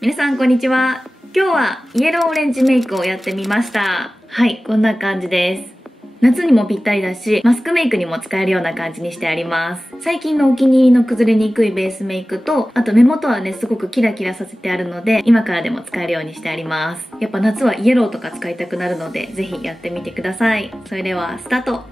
皆さんこんにちは今日はイエローオレンジメイクをやってみましたはいこんな感じです夏にもぴったりだし、マスクメイクにも使えるような感じにしてあります。最近のお気に入りの崩れにくいベースメイクと、あと目元はね、すごくキラキラさせてあるので、今からでも使えるようにしてあります。やっぱ夏はイエローとか使いたくなるので、ぜひやってみてください。それでは、スタート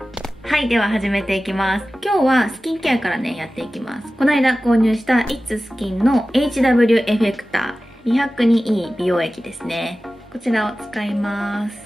はい、では始めていきます。今日はスキンケアからね、やっていきます。この間購入した It's Skin の HW エフェクター。美白にいい美容液ですね。こちらを使います。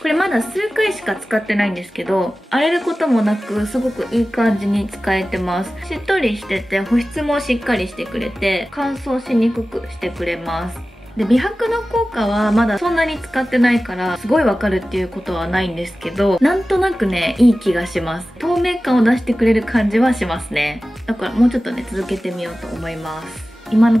これまだ数回しか使ってないんですけど荒れることもなくすごくいい感じに使えてます。しっとりしてて保湿もしっかりしてくれて乾燥しにくくしてくれます。で美白の効果はまだそんなに使ってないからすごいわかるっていうことはないんですけどなんとなくねいい気がします。透明感を出してくれる感じはしますね。だからもうちょっとね続けてみようと思います。今の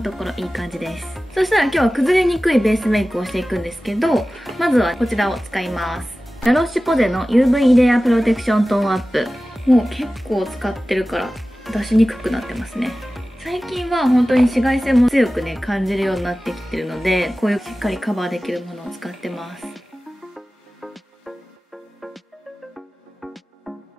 ところいい感じです。そしたら今日は崩れにくいベースメイクをしていくんですけどまずはこちらを使います。ラロッシュポゼの UV レアプロテクショントーンアップ。もう結構使ってるから出しにくくなってますね。最近は本当に紫外線も強くね感じるようになってきてるのでこういうしっかりカバーできるものを使ってます。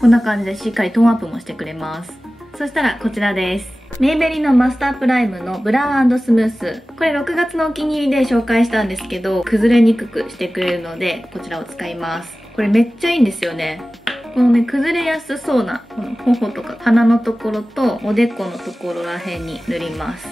こんな感じでしっかりトーンアップもしてくれます。そしたらこちらです。メイベリのマスタープライムのブラウンスムース。これ6月のお気に入りで紹介したんですけど崩れにくくしてくれるのでこちらを使います。これめっちゃいいんですよね。このね崩れやすそうなこの頬とか鼻のところとおでこのところらへんに塗ります。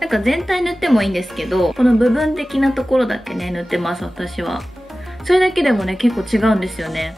なんか全体塗ってもいいんですけどこの部分的なところだけね塗ってます私は。それだけでもね結構違うんですよね。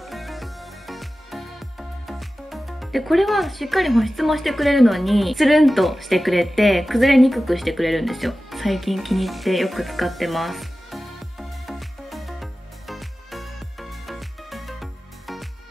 でこれはしっかり保湿もしてくれるのにつるんとしてくれて崩れにくくしてくれるんですよ。最近気に入ってよく使ってます。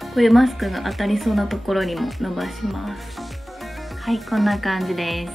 こういうマスクが当たりそうなところにも伸ばします。はいこんな感じで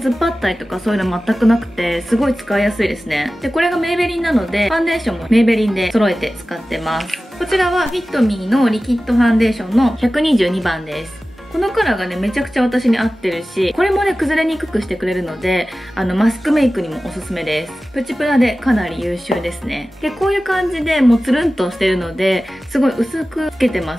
す。突っ張ったりとかそういうの全くなくてすごい使いやすいですね。でこれがメイベリンなのでファンデーションもメイベリンで揃えて使ってます。こちらはフィットミーのリキッドファンデーションの122番です。このカラーがねめちゃくちゃ私に合ってるしこれもね崩れにくくしてくれるのであのマスクメイクにもおすすめです。プチプラでかなり優秀ですね。でこういう感じでもうつるんとしてるのですごい薄くつけてま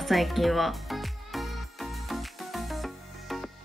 す最近は。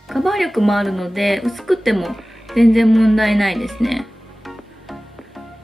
カバー力もあるので薄くても全然問題ないですね。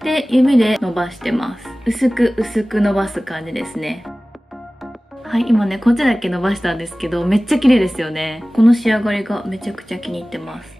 で指で伸ばしてます。薄く薄く伸ばす感じですね。はい今ねこっちだけ伸ばしたんですけどめっちゃ綺麗ですよね。この仕上がりがめちゃくちゃ気に入ってます。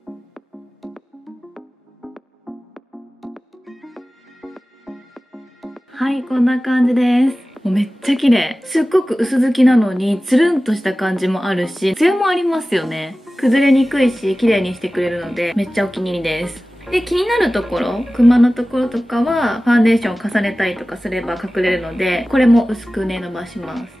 はいこんな感じです。もうめっちゃ綺麗。すっごく薄付きなのにつるんとした感じもあるしツヤもありますよね。崩れにくいし綺麗にしてくれるのでめっちゃお気に入りです。で気になるところクマのところとかはファンデーションを重ねたりとかすれば隠れるのでこれも薄くね伸ばします。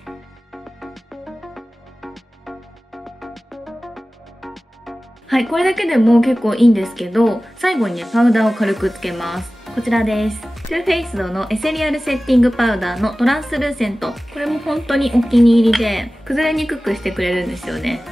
はいこれだけでも結構いいんですけど最後にねパウダーを軽くつけます。こちらです。トゥーフェイスドのエセリアルセッティングパウダーのトランスルーセント。これも本当にお気に入りで崩れにくくしてくれるんですよね。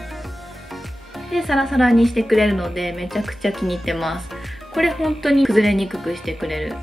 でサラサラにしてくれるのでめちゃくちゃ気に入ってます。これ本当に崩れにくくしてくれる。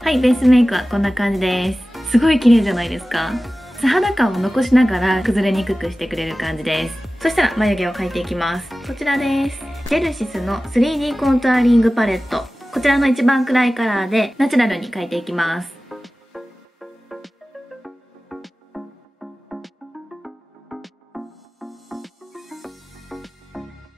はいベースメイクはこんな感じです。すごい綺麗じゃないですか。素肌感を残しながら崩れにくくしてくれる感じです。そしたら眉毛を描いていきます。こちらです。ジェルシスの 3D コントゥアリングパレット。こちらの一番暗いカラーでナチュラルに描いていきます。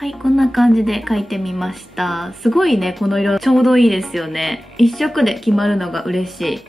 はいこんな感じで描いてみました。すごいねこの色。ちょうどいいですよね。一色で決まるのが嬉しい。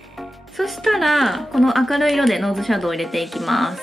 そしたらこの明るい色でノーズシャドウを入れていきます。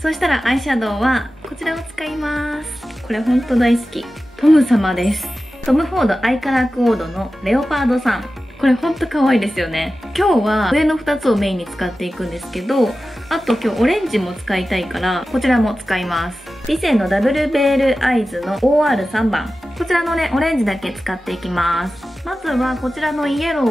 そしたらアイシャドウはこちらを使います。これほんと大好き。トム様です。トム・フォードアイカラークオードのレオパードさん。これほんと可愛いですよね。今日は上の2つをメインに使っていくんですけどあと今日オレンジも使いたいからこちらも使います。リセンのダブルベールアイズの OR3 番こちらのねオレンジだけ使っていきます。まずはこちらのイエロー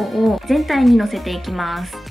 を全体にのせていきます。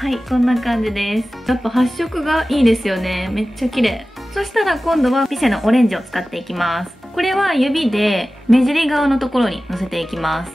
はいこんな感じです。やっぱ発色がいいですよね。めっちゃ綺麗。そしたら今度はピセのオレンジを使っていきます。これは指で目尻側のところにのせていきます。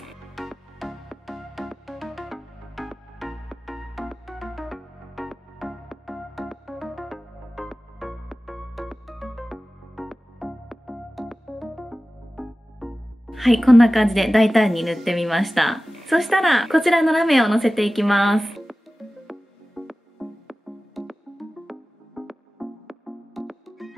はいこんな感じで大胆に塗ってみました。そしたらこちらのラメをのせていきます。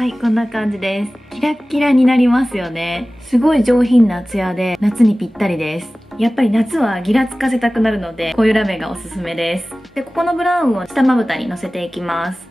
はいこんな感じです。キラッキラになりますよね。すごい上品なツヤで夏にぴったりです。やっぱり夏はギラつかせたくなるのでこういうラメがおすすめです。でここのブラウンを下まぶたにのせていきます。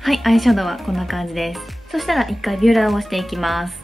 はいアイシャドウはこんな感じです。そしたら一回ビューラーをしていきます。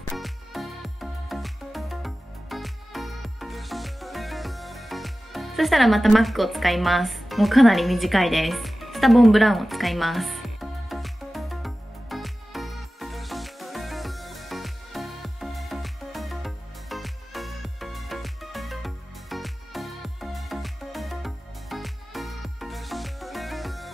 したらまたマスクを使います。もうかなり短いです。スタボンブラウンを使います。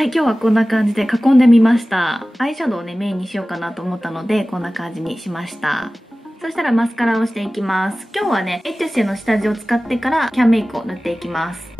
はい今日はこんな感じで囲んでみました。アイシャドウをねメインにしようかなと思ったのでこんな感じにしました。そしたらマスカラをしていきます。今日はねエトゥセの下地を使ってからキャンメイクを塗っていきます。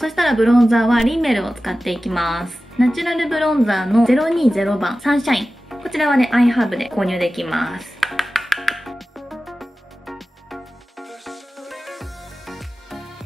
そしたらブロンザーはリンメルを使っていきます。ナチュラルブロンザーの020番サンシャイン。こちらはねアイハーブで購入できます。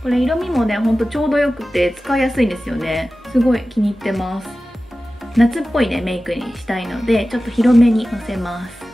これ色味もねほんとちょうどよくて使いやすいんですよね。すごい気に入ってます。夏っぽいねメイクにしたいのでちょっと広めにのせます。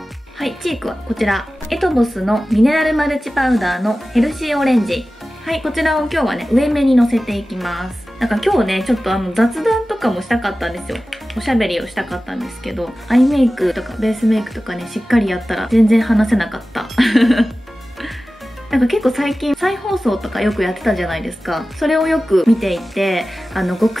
はいチークはこちら。エトボスのミネラルマルチパウダーのヘルシーオレンジ。はいこちらを今日はね上目にのせていきます。なんか今日ねちょっとあの雑談とかもしたかったんですよ。おしゃべりをしたかったんですけどアイメイクとかベースメイクとかねしっかりやったら全然話せなかった。なんか結構最近再放送とかよくやってたじゃないですか。それをよく見ていてあの極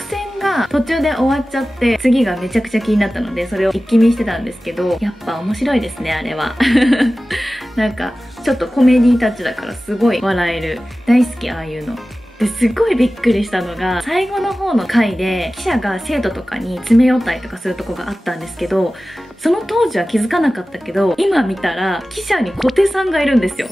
戦が途中で終わっちゃって次がめちゃくちゃ気になったのでそれを一気見してたんですけどやっぱ面白いですねあれは。なんかちょっとコメディタッチだからすごい笑える大好きああいうのですごいびっくりしたのが最後の方の回で記者が生徒とかに詰め寄ったりとかするとこがあったんですけどその当時は気づかなかったけど今見たら記者に小手さんがいるんですよ。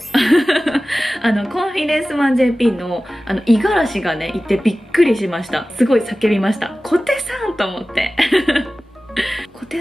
あのコンフィデンスマン JP のあの五十嵐がねいてびっくりしました。すごい叫びました。小手さんと思って。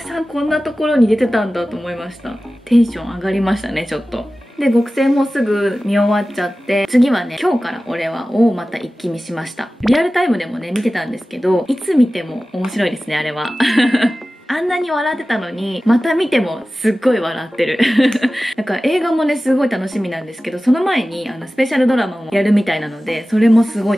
さんこんなところに出てたんだと思いました。テンション上がりましたねちょっと。で極戦もすぐ見終わっちゃって次はね今日から俺はをまた一気見しました。リアルタイムでもね見てたんですけどいつ見ても面白いですねあれは。あんなに笑ってたのに、また見てもすっごい笑ってる。なんか映画もね、すごい楽しみなんですけど、その前にあのスペシャルドラマもやるみたいなので、それもすごい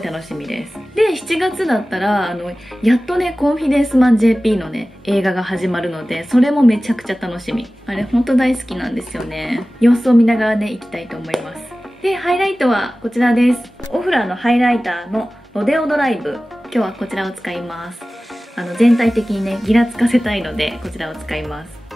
楽しみです。で、7月だったら、あの、やっとね、コンフィデンスマン JP のね、映画が始まるので、それもめちゃくちゃ楽しみ。あれ、ほんと大好きなんですよね。様子を見ながらね、行きたいと思います。で、ハイライトはこちらです。オフラーのハイライターのロデオドライブ。今日はこちらを使います。あの全体的にねギラつかせたいのでこちらを使います。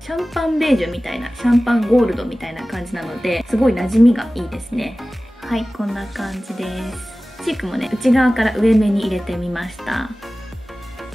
シャンパンベージュみたいなシャンパンゴールドみたいな感じなのですごい馴染みがいいですね。はいこんな感じです。チークもね内側から上目に入れてみました。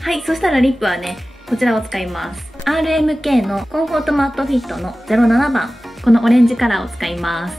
はいそしたらリップはねこちらを使います。RMK のコンフォートマットフィットの07番。このオレンジカラーを使います。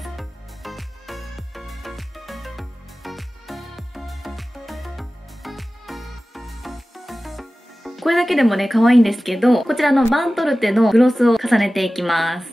これだけでもね可愛いんですけどこちらのバントルテのグロスを重ねていきます。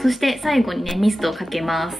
そして最後にねミストをかけます。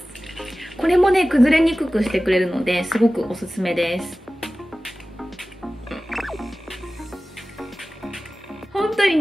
これもね崩れにくくしてくれるのですごくおすすめです。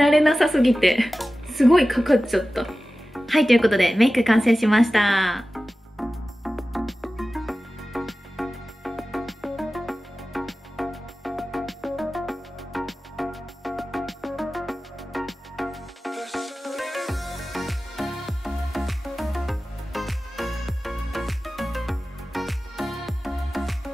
慣れなさすぎてすごいかかっちゃった。はいということでメイク完成しました。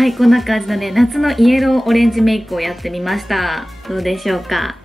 はいこんな感じのね夏のイエローオレンジメイクをやってみました。どうでしょうか？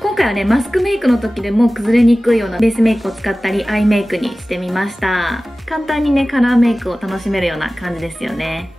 今回はねマスクメイクの時でも崩れにくいようなベースメイクを使ったりアイメイクにしてみました。簡単にねカラーメイクを楽しめるような感じですよね。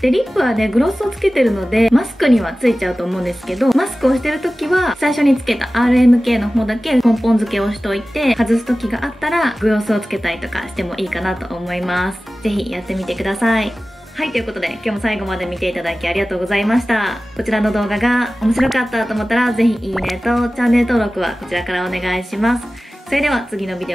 でリップはねグロスをつけてるのでマスクにはついちゃうと思うんですけどマスクをしてる時は最初につけた RMK の方だけポンポン付けをしといて外す時があったらグロスをつけたりとかしてもいいかなと思います。是非やってみてください。はい、ということで今日も最後まで見ていただきありがとうございました。こちらの動画が面白かったと思ったら是非いいねとチャンネル登録はこちらからお願いします。それでは次のビデ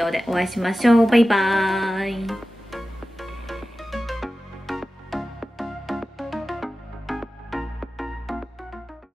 オでお会いしましょう。バイバーイ。